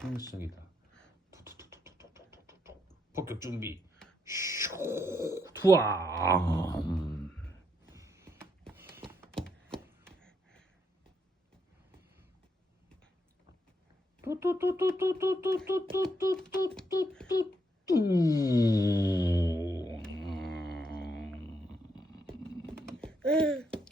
필승이다. 툭툭툭툭툭툭툭툭. 폭격 준비. 슈. 투아. 음. 뚜뚜뚜뚜뚜뚜뚜뚜뚜뚜뚜.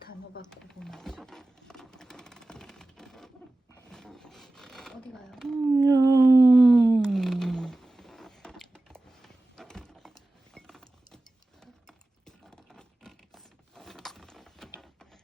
단어 바꾸고 말이죠. 어디 가요?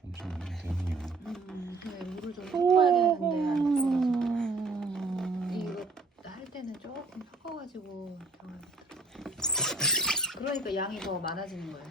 엄청 많이 되네요. 음, 근데 물을 좀 섞어야 되는데 안 섞어서. 이거 할 때는 조금 섞어가지고 들어가야 돼. 그러니까 양이 더 많아지는 거예요.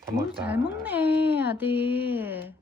다 음. 잘 먹네 아들.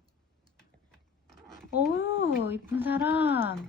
이쁜 사람.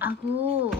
아구